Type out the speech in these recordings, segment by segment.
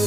All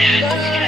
girls I